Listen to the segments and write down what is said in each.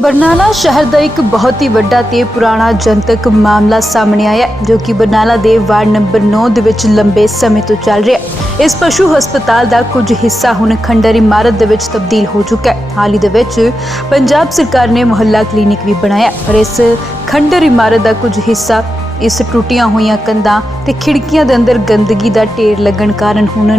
ਬਰਨਾਲਾ ਸ਼ਹਿਰ ਦਾ ਇੱਕ ਬਹੁਤ ਹੀ ਵੱਡਾ ਤੇ ਪੁਰਾਣਾ ਜਨਤਕ ਮਾਮਲਾ ਸਾਹਮਣੇ ਆਇਆ ਜੋ ਕਿ ਬਰਨਾਲਾ ਦੇ ਵਾਰਡ ਨੰਬਰ 9 ਦੇ ਵਿੱਚ ਲੰਬੇ ਸਮੇਂ ਤੋਂ ਚੱਲ ਰਿਹਾ ਹੈ। ਇਸ ਪਸ਼ੂ ਹਸਪਤਾਲ ਦਾ ਕੁਝ ਹਿੱਸਾ ਹੁਣ ਖੰਡਰ ਇਮਾਰਤ ਦੇ ਵਿੱਚ ਤਬਦੀਲ ਹੋ ਚੁੱਕਾ ਹੈ। ਹਾਲ ਹੀ ਦੇ ਵਿੱਚ ਪੰਜਾਬ ਸਰਕਾਰ ਨੇ ਮੁਹੱਲਾ ਕਲੀਨਿਕ ਵੀ ਬਣਾਇਆ ਪਰ ਇਸ ਖੰਡਰ ਇਮਾਰਤ ਦਾ ਕੁਝ ਹਿੱਸਾ ਇਸ ਟੁੱਟੀਆਂ ਹੋਈਆਂ ਕੰਧਾਂ ਤੇ ਖਿੜਕੀਆਂ ਦੇ ਅੰਦਰ ਗੰਦਗੀ ਦਾ ਢੇਰ ਲੱਗਣ ਕਾਰਨ ਹੁਣ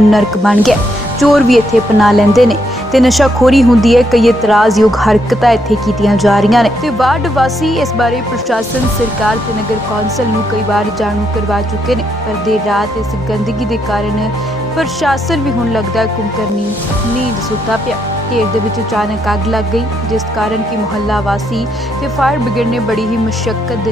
ਨਰਕ ਬਣ ਗਿਆ ਚੋਰ ਵੀ ਇੱਥੇ ਪਨਾ ਲੈਂਦੇ ਨੇ। ਤੇ ਨਸ਼ਾਖੋਰੀ ਹੁੰਦੀ ਹੈ, ਕਈ ਇਤਰਾਜ਼ਯੋਗ ਹਰਕਤਾਂ ਇੱਥੇ ਕੀਤੀਆਂ ਜਾ ਰਹੀਆਂ ਨੇ। ਤੇ ਵਾਰਡ ਵਾਸੀ ਇਸ ਬਾਰੇ ਪ੍ਰਸ਼ਾਸਨ, ਸਰਕਾਰ ਤੇ ਨਗਰ ਕੌਂਸਲ ਨੂੰ ਕਈ ਵਾਰ ਜਾਣੂ ਕਰਵਾ ਚੁੱਕੇ ਨੇ। ਪਰ ਦੇਰ ਰਾਤ ਇਸ ਗੰਦਗੀ ਦੇ ਕਾਰਨ ਪ੍ਰਸ਼ਾਸਨ ਵੀ ਹੁਣ ਲੱਗਦਾ ਕੁੰਕਰਨੀ ਨੀਂਦ ਸੁੱਤਾ ਪਿਆ। ਢੇਰ ਦੇ ਵਿੱਚ ਅਚਾਨਕ ਅੱਗ ਲੱਗ ਗਈ, ਜਿਸ ਕਾਰਨ ਕਿ ਮੁਹੱਲਾ ਵਾਸੀ ਤੇ ਫਾਇਰ ਬ੍ਰਿਗੇਡ ਨੇ ਬੜੀ ਹੀ ਮੁਸ਼ਕਲ ਦੇ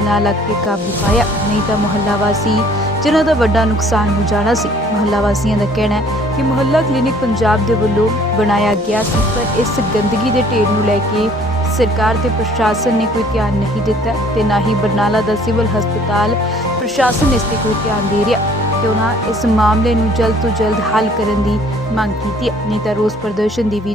ਨਾਲ ਅੱਗ ਤੇ ਕਾਬੂ ਪਾਇਆ। ਨਹੀਂ ਤਾਂ ਮੁਹੱਲਾ ਵਾਸੀ ਜਿਨ੍ਹਾਂ ਦਾ ਵੱਡਾ ਨੁਕਸਾਨ ਹੋ ਜਾਣਾ ਸੀ। ਮੁਹੱਲਾ ਵਾਸੀਆਂ ਦਾ ਕਹਿਣਾ ਹੈ ਕਿ ਮੁਹੱਲਾ ਕਲੀਨਿਕ ਪੰਜਾਬ ਦੇ ਵੱਲੋਂ ਬਣਾਇਆ ਗਿਆ ਸੀ, ਪਰ ਇਸ ਗੰਦਗੀ ਦੇ ਢੇਰ ਨੂੰ ਲੈ ਕੇ ਸਰਕਾਰ ਤੇ ਪ੍ਰਸ਼ਾਸਨ ਨੇ ਕੋਈ ਧਿਆਨ ਨਹੀਂ ਦਿੱਤਾ ਤੇ ਨਾ ਹੀ ਬਰਨਾਲਾ ਦਾ ਸਿਵਲ ਹਸਪਤਾਲ ਪ੍ਰਸ਼ਾਸਨ ਇਸ ਤੇ ਕੋਈ ਧਿਆਨ ਦੇ ਰਿਹਾ ਤੇ ਉਹਨਾਂ ਇਸ ਮਾਮਲੇ ਨੂੰ ਜਲਦ ਤੋਂ ਜਲਦ ਹੱਲ ਕਰਨ ਦੀ ਮੰਗ ਕੀਤੀ ਹੈ। ਨਹੀਂ ਤਾਂ ਰੋਸ ਪ੍ਰਦਰਸ਼ਨ ਦੀ ਵੀ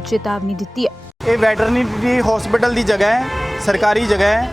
ਚੇਤਾਵਨੀ ਦਿੱਤੀ ਹੈ। ਇਹ ਵੈਟਰਨਰੀ ਹਸਪੀਟਲ ਦੀ ਜਗ੍ਹਾ ਹੈ, ਸਰਕਾਰੀ ਜਗ੍ਹਾ ਹੈ।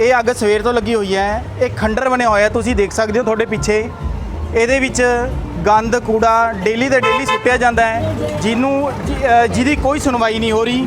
ਇਹ ਅੱਗ ਸਵੇਰ ਤੋਂ ਲੱਗੀ ਹੋਈ ਹੈ। ਇਹ ਖੰਡਰ ਬਣਿਆ ਹੋਇਆ ਤੁਸੀਂ ਦੇਖ ਸਕਦੇ ਹੋ ਤੁਹਾਡੇ ਪਿੱਛੇ। ਇਹਦੇ ਵਿੱਚ ਗੰਦ ਕੂੜਾ ਡੇਲੀ 'ਤੇ ਡੇਲੀ ਸੁੱਟਿਆ ਜਾਂਦਾ ਹੈ। ਜਿਹਨੂੰ ਜਿਹਦੀ ਕੋਈ ਸੁਣਵਾਈ ਨਹੀਂ ਹੋ ਰਹੀ।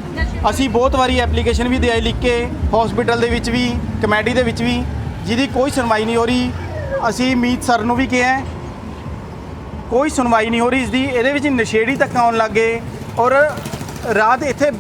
ਅਸੀਂ ਬਹੁਤ ਵਾਰੀ ਐਪਲੀਕੇਸ਼ਨ ਵੀ ਦਿਆਈ ਲਿਖ ਕੇ ਹਸਪੀਟਲ ਦੇ ਵਿੱਚ ਵੀ ਕਮੇਟੀ ਦੇ ਵਿੱਚ ਵੀ ਜਿਹਦੀ ਕੋਈ ਸੁਣਵਾਈ ਨਹੀਂ ਹੋ ਰਹੀ। ਅਸੀਂ ਮੀਤ ਸਰ ਨੂੰ ਵੀ ਕਿਹਾ ਕੋਈ ਸੁਣਵਾਈ ਨਹੀਂ ਹੋ ਰਹੀ ਇਸ ਦੀ ਇਹਦੇ ਵਿੱਚ ਨਸ਼ੇੜੀ ਤੱਕ ਆਉਣ ਲੱਗੇ ਔਰ ਰਾਤ ਇੱਥੇ ਅ,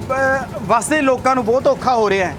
ਵਸਦੇ ਲੋਕਾਂ ਨੂੰ ਬਹੁਤ ਔਖਾ ਹੋ ਰਿਹਾ ਹੈ।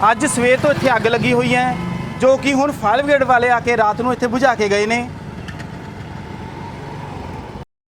ਅੱਜ ਸਵੇਰ ਤੋਂ ਇੱਥੇ ਅੱਗ ਲੱਗੀ ਹੋਈ ਹੈ, ਜੋ ਕਿ ਹੁਣ ਫਾਇਰ ਬ੍ਰਿਗੇਡ ਵਾਲੇ ਆ ਕੇ ਰਾਤ ਨੂੰ ਇੱਥੇ ਬੁਝਾ ਕੇ ਗਏ ਨੇ।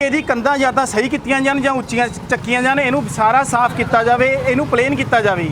ਇਹਦੀ ਕੰਧਾਂ ਜਾਂ ਤਾਂ ਸਹੀ ਕੀਤੀਆਂ ਜਾਣ ਜਾਂ ਉੱਚੀਆਂ ਚੱਕੀਆਂ ਜਾਣ, ਇਹਨੂੰ ਸਾਰਾ ਸਾਫ਼ ਕੀਤਾ ਜਾਵੇ, ਇਹਨੂੰ ਪਲੇਨ ਕੀਤਾ ਜਾਵੇ।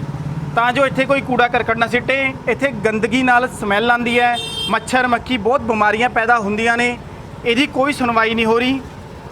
ਤਾਂ ਜੋ ਇੱਥੇ ਕੋਈ ਕੂੜਾ ਕਰਕਟ ਨਾ ਸਿੱਟੇ, ਇੱਥੇ ਗੰਦਗੀ ਨਾਲ ਸਮੈਲ ਆਉਂਦੀ ਹੈ, ਮੱਛਰ, ਮੱਖੀ ਬਹੁਤ ਬਿਮਾਰੀਆਂ ਪੈਦਾ ਹੁੰਦੀਆਂ ਨੇ। ਇਹਦੀ ਕੋਈ ਸੁਣਵਾਈ ਨਹੀਂ ਹੋ ਰਹੀ।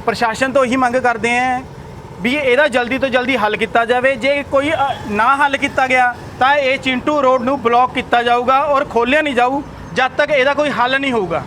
ਪ੍ਰਸ਼ਾਸਨ ਤੋਂ ਇਹੀ ਮੰਗ ਕਰਦੇ ਆਂ ਵੀ ਇਹਦਾ ਜਲਦੀ ਤੋਂ ਜਲਦੀ ਹੱਲ ਕੀਤਾ ਜਾਵੇ। ਜੇ ਕੋਈ ਨਾ ਹੱਲ ਕੀਤਾ ਗਿਆ ਤਾਂ ਇਹ ਚਿੰਟੂ ਰੋਡ ਨੂੰ ਬਲੌਕ ਕੀਤਾ ਜਾਊਗਾ ਔਰ ਖੋਲ੍ਹਿਆ ਨਹੀਂ ਜਾਊ, ਜਦ ਤੱਕ ਇਹਦਾ ਕੋਈ ਹੱਲ ਨਹੀਂ ਹੋਊਗਾ।